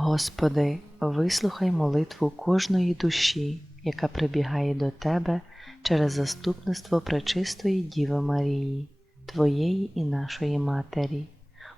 Господи, вислухай молитву кожної душі, яка прибігає до Тебе через заступництво Пречистої Діви Марії, Твоєї і нашої Матері.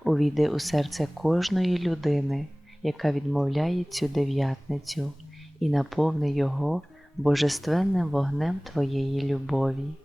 Увійди у серце кожної людини, яка відмовляє цю дев'ятницю, і наповни його божественним вогнем Твоєї любові.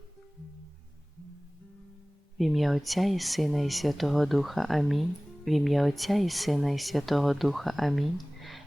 В ім'я Отця і Сина і Святого Духа Амінь. В ім'я Отця і Сина і Святого Духа Амінь.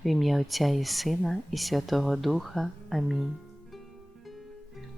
В ім'я Отця і Сина і Святого Духа Амінь.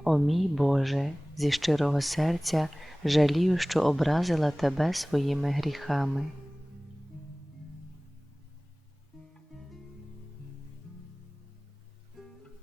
О мій Боже, зі щирого серця жалію, що образила Тебе своїми гріхами.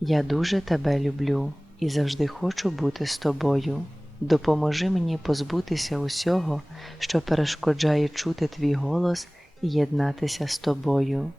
Я дуже тебе люблю і завжди хочу бути з тобою. Допоможи мені позбутися усього, що перешкоджає чути твій голос і єднатися з тобою.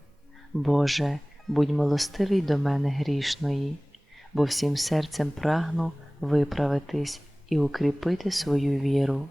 Боже, будь милостивий до мене грішної, бо всім серцем прагну виправитись і укріпити свою віру.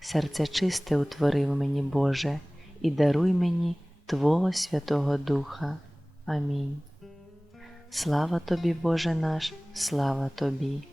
Серце чисте утворив мені, Боже, і даруй мені Твого Святого Духа. Амінь. Слава тобі, Боже наш, слава тобі,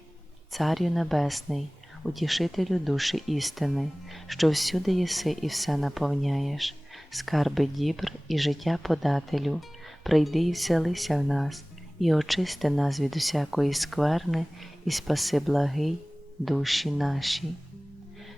Царю Небесний, утішителю душі істини, що всюди єси і все наповняєш, скарби дібр і життя подателю, прийди і вселися в нас, і очисти нас від усякої скверни, і спаси благий душі наші.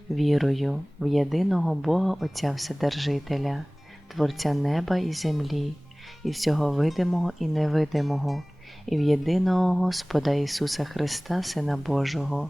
Вірую в єдиного Бога Отця Вседержителя, Творця неба і землі, і всього видимого і невидимого, і в єдиного Господа Ісуса Христа, Сина Божого,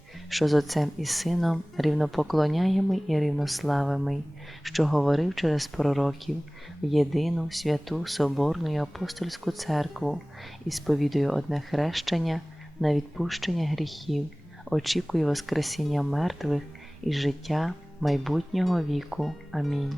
що з Отцем і Сином рівнопоклоняємий і рівнославимий, що говорив через пророків в єдину святу Соборну і апостольську церкву і сповідує одне хрещення на відпущення гріхів, очікує Воскресіння мертвих і життя майбутнього віку. Амінь.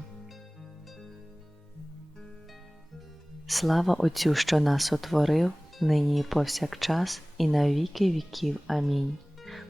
Слава Отцю, що нас отворив, нині і повсякчас, і на віки віків. Амінь.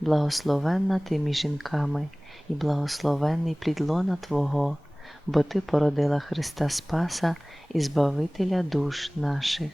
благословенна ти між жінками, і благословенний плід лона Твого, бо Ти породила Христа Спаса і Збавителя душ наших.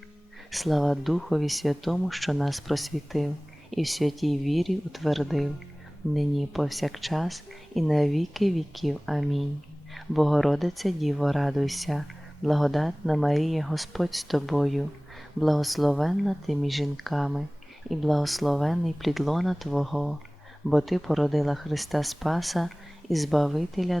Слава Духові Святому, що нас просвітив, і в святій вірі утвердив, нині повсякчас, і на віки віків. Амінь. Богородице Діво, радуйся благодатна Марія Господь з тобою, благословенна ти між жінками, і благословенний плід лона Твого, бо Ти породила Христа Спаса і Збавителя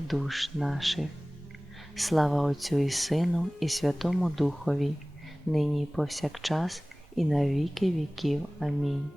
душ наших. Слава Отцю і Сину, і Святому Духові, нині і повсякчас, і на віки віків. Амінь.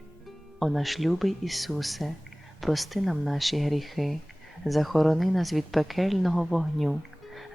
О наш любий Ісусе, прости нам наші гріхи, захорони нас від пекельного вогню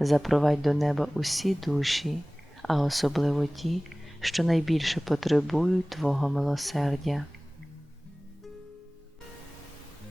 запровадь до неба усі душі, а особливо ті, що найбільше потребують Твого милосердя.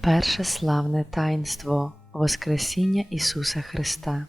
Перше славне таїнство Воскресіння Ісуса Христа.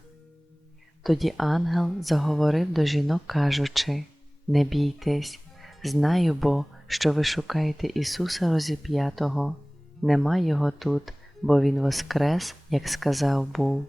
Тоді ангел заговорив до жінок, кажучи: Не бійтесь, знаю бо, що ви шукаєте Ісуса розіп'ятого, нема Його тут, бо Він воскрес, як сказав був.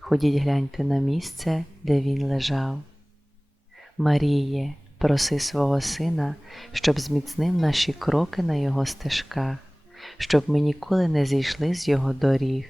Ходіть гляньте на місце, де він лежав. Маріє, проси свого Сина, щоб зміцнив наші кроки на Його стежках, щоб ми ніколи не зійшли з Його доріг,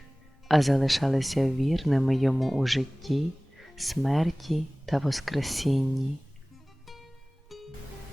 а залишалися вірними Йому у житті, смерті та Воскресінні.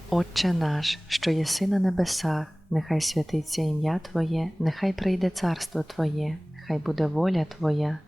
Отче наш, що єси на небесах, нехай святиться ім'я Твоє, нехай прийде царство Твоє, нехай буде воля Твоя,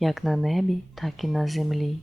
як на небі, так і на землі.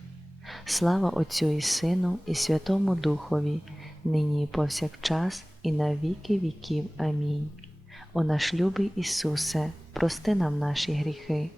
Слава Отцю і Сину, і Святому Духові, нині і повсякчас, і на віки віків. Амінь. О наш любий Ісусе, прости нам наші гріхи,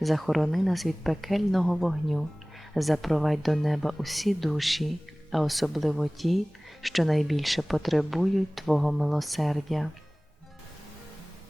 захорони нас від пекельного вогню, запровадь до неба усі душі, а особливо ті, що найбільше потребують Твого милосердя.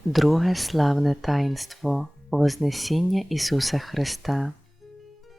Друге славне таїнство Вознесіння Ісуса Христа.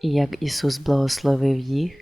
І як Ісус благословив їх,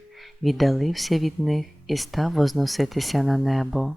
віддалився від них і став возноситися на небо.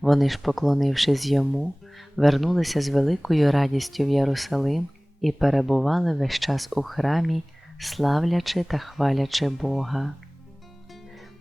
Вони ж, поклонившись йому, вернулися з великою радістю в Єрусалим і перебували весь час у храмі, славлячи та хвалячи Бога.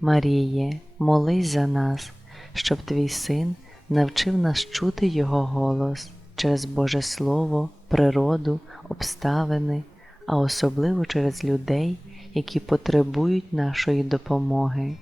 Маріє, молись за нас, щоб твій син навчив нас чути Його голос через Боже Слово, природу, обставини, а особливо через людей, які потребують нашої допомоги,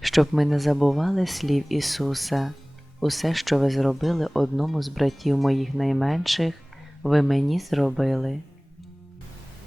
щоб ми не забували слів Ісуса. Усе, що ви зробили одному з братів моїх найменших, ви мені зробили.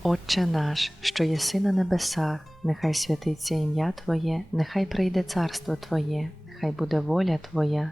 Отче наш, що єси на небесах, нехай святиться ім'я Твоє, нехай прийде царство Твоє, нехай буде воля Твоя,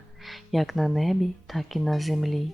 як на небі, так і на землі.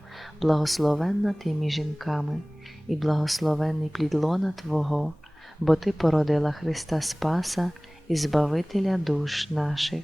благословенна ти між жінками, і благословенний плід лона Твого, бо Ти породила Христа Спаса і Збавителя душ наших.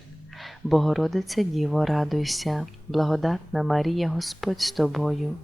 Богородице Діво, радуйся, благодатна Марія Господь з тобою,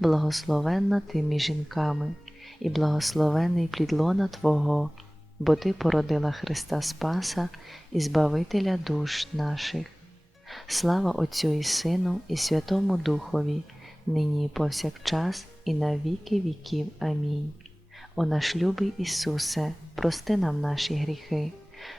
благословенна ти між жінками, і благословений плід лона Твого, бо Ти породила Христа Спаса і Збавителя душ наших. Слава Отцю і Сину, і Святому Духові, нині і повсякчас, і на віки віків. Амінь. О наш любий Ісусе, прости нам наші гріхи,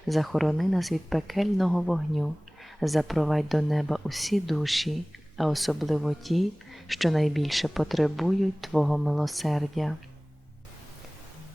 захорони нас від пекельного вогню, запровадь до неба усі душі, а особливо ті, що найбільше потребують Твого милосердя.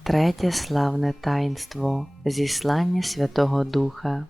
Третє славне таїнство зіслання Святого Духа.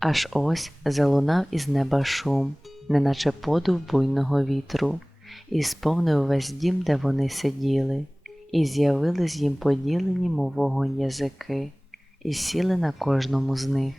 Аж ось залунав із неба шум, неначе подув буйного вітру, і сповнив весь дім, де вони сиділи, і з'явились їм поділені, мов вогонь язики, і сіли на кожному з них.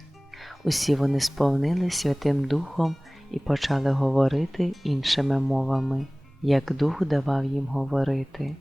Усі вони сповнили Святим Духом і почали говорити іншими мовами, як Дух давав їм говорити.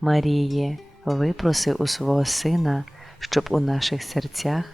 Маріє, випроси у свого Сина, щоб у наших серцях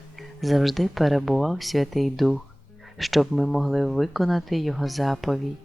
завжди перебував Святий Дух, щоб ми могли виконати Його заповідь.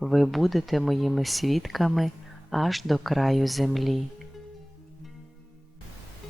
Ви будете моїми свідками аж до краю землі.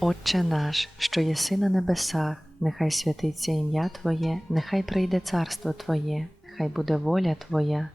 Отче наш, що єси на небесах, нехай святиться ім'я Твоє, нехай прийде царство Твоє, нехай буде воля Твоя,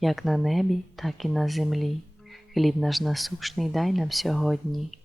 як на небі, так і на землі. Хліб наш насушний дай нам сьогодні,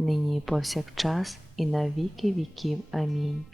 нині і повсякчас, і на віки віків. Амінь.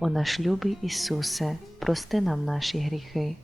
О наш любий Ісусе, прости нам наші гріхи,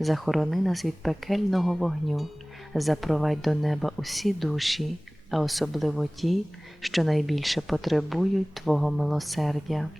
захорони нас від пекельного вогню, запровадь до неба усі душі, а особливо ті, що найбільше потребують Твого милосердя.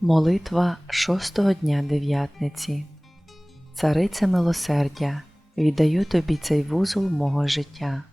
Молитва шостого дня дев'ятниці Царице милосердя, віддаю тобі цей вузол мого життя.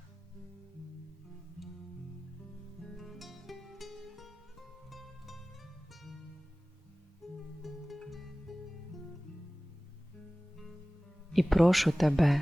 І прошу тебе,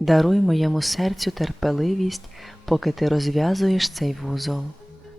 даруй моєму серцю терпеливість, поки ти розв'язуєш цей вузол.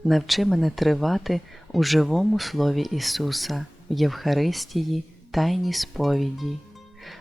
Навчи мене тривати у живому слові Ісуса, в Євхаристії, тайній сповіді.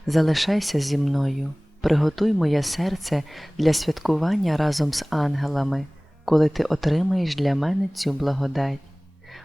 Залишайся зі мною, приготуй моє серце для святкування разом з ангелами, коли ти отримаєш для мене цю благодать.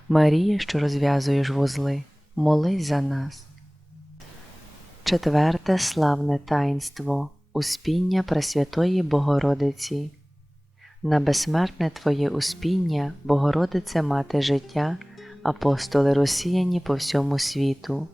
Марія, що розв'язуєш вузли, молись за нас. Четверте славне таїнство Успіння Пресвятої Богородиці. На безсмертне Твоє успіння, Богородице Мати життя, апостоли розсіяні по всьому світу,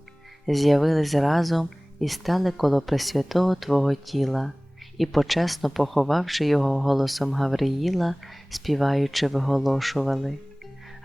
з'явились разом і стали коло Пресвятого Твого тіла, і, почесно поховавши його голосом Гавриїла, співаючи, виголошували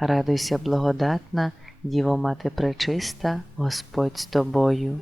Радуйся, благодатна, Діво Мати пречиста, Господь з тобою.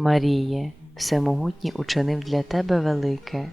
Маріє, Всемогутній учинив для тебе велике,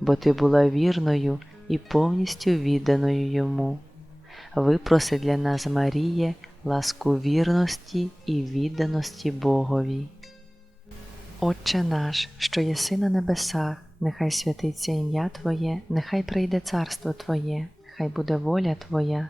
бо ти була вірною і повністю відданою йому. Випроси для нас, Маріє, ласку вірності і відданості Богові. Отче наш, що єси на небесах, нехай святиться ім'я Твоє, нехай прийде царство Твоє, нехай буде воля Твоя,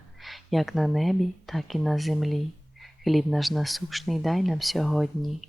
як на небі, так і на землі. Хліб наш насушний дай нам сьогодні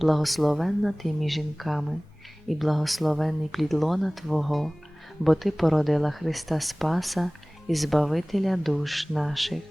благословенна ти між жінками, і благословенний плід лона Твого, бо Ти породила Христа Спаса і Збавителя душ наших.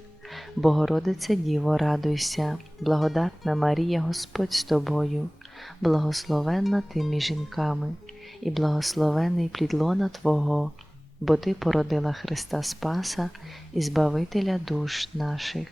Богородице Діво, радуйся, благодатна Марія, Господь з тобою, благословенна ти між жінками, і благословений плід лона Твого, бо Ти породила Христа Спаса і Збавителя душ наших.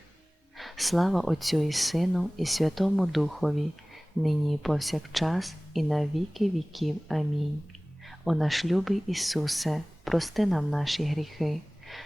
Слава Отцю і Сину, і Святому Духові, нині і повсякчас, і на віки віків. Амінь. О наш любий Ісусе, прости нам наші гріхи,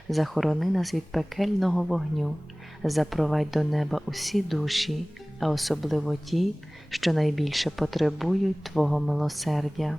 захорони нас від пекельного вогню, запровадь до неба усі душі, а особливо ті, що найбільше потребують Твого милосердя.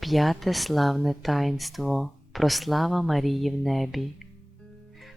П'яте славне таїнство Прослава Марії в небі.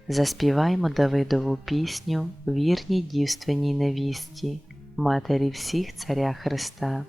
Заспіваймо Давидову пісню вірній дівственній невісті, Матері всіх Царя Христа.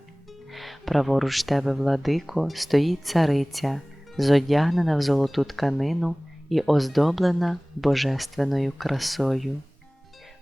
Праворуч тебе, владико, стоїть цариця, зодягнена в золоту тканину і оздоблена божественною красою.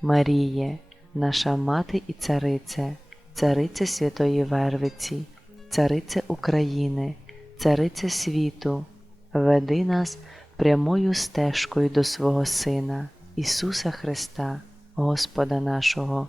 Маріє, наша мати і царице, царице Святої Вервиці, царице України, царице світу, веди нас прямою стежкою до свого Сина, Ісуса Христа, Господа нашого.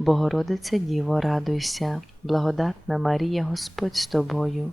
Богородице Діво, радуйся, благодатна Марія, Господь з тобою,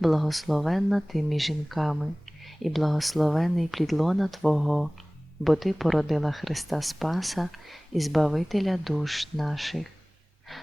благословенна ти між жінками, і благословений плід лона Твого, бо Ти породила Христа Спаса і Збавителя душ наших.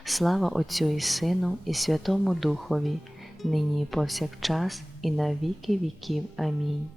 Слава Отцю і Сину, і Святому Духові, нині і повсякчас, і на віки віків. Амінь.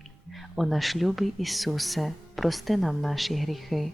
О наш любий Ісусе, прости нам наші гріхи,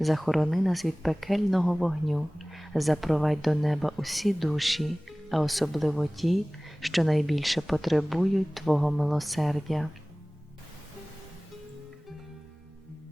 захорони нас від пекельного вогню, запровадь до неба усі душі, а особливо ті, що найбільше потребують Твого милосердя.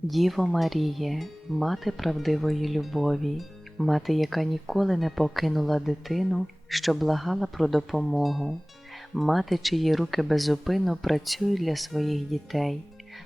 Діво Маріє, мати правдивої любові, мати, яка ніколи не покинула дитину, що благала про допомогу, мати, чиї руки безупинно працюють для своїх дітей,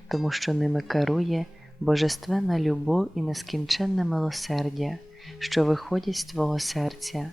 тому що ними керує божественна любов і нескінченне милосердя, що виходять з Твого серця.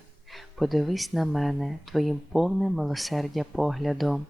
Подивись на мене Твоїм повним милосердя поглядом,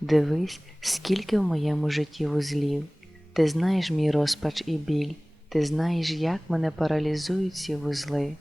дивись, скільки в моєму житті вузлів. Ти знаєш мій розпач і біль, ти знаєш, як мене паралізують ці вузли.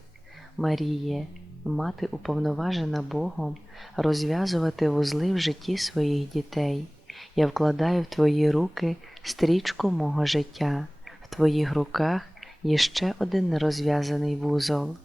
Маріє, мати уповноважена Богом, розв'язувати вузли в житті своїх дітей. Я вкладаю в твої руки стрічку мого життя, в твоїх руках є ще один нерозв'язаний вузол.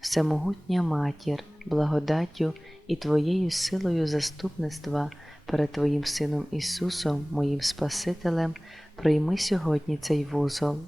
Всемогутня матір, благодаттю і Твоєю силою заступництва перед Твоїм Сином Ісусом, моїм Спасителем, прийми сьогодні цей вузол.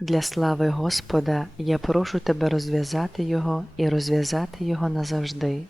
Для слави Господа я прошу тебе розв'язати його і розв'язати його назавжди.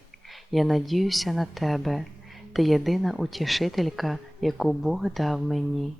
Я надіюся на тебе, ти єдина утішителька, яку Бог дав мені,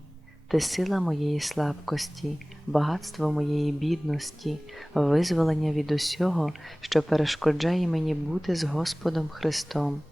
ти сила моєї слабкості, багатство моєї бідності, визволення від усього, що перешкоджає мені бути з Господом Христом.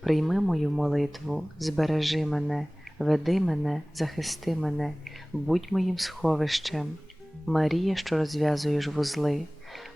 Прийми мою молитву, збережи мене, веди мене, захисти мене, будь моїм сховищем. Марія, що розв'язуєш вузли,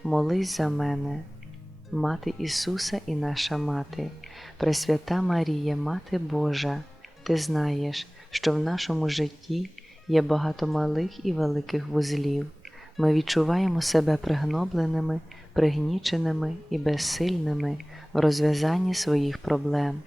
молись за мене, Мати Ісуса і наша Мати, Пресвята Марія, Мати Божа, Ти знаєш, що в нашому житті є багато малих і великих вузлів. Ми відчуваємо себе пригнобленими, пригніченими і безсильними в розв'язанні своїх проблем.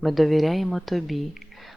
Ми довіряємо Тобі,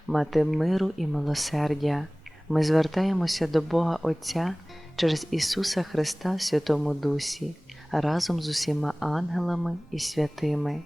Мати миру і милосердя. Ми звертаємося до Бога Отця через Ісуса Христа в Святому Дусі, разом з усіма ангелами і святими.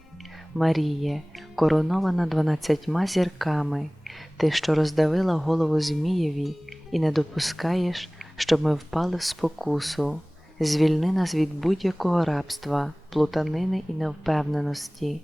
Маріє, коронована дванадцятьма зірками, ти, що роздавила голову Змієві і не допускаєш, щоб ми впали в спокусу, звільни нас від будь-якого рабства, плутанини і невпевненості,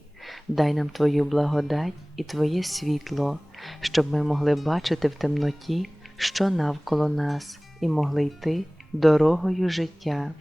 дай нам Твою благодать і Твоє світло, щоб ми могли бачити в темноті, що навколо нас, і могли йти дорогою життя.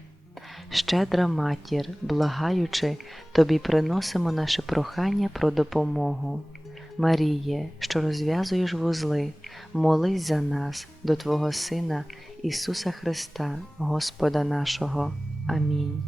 Щедра матір, благаючи, тобі приносимо наше прохання про допомогу. Маріє, що розв'язуєш вузли, молись за нас до Твого Сина Ісуса Христа, Господа нашого. Амінь.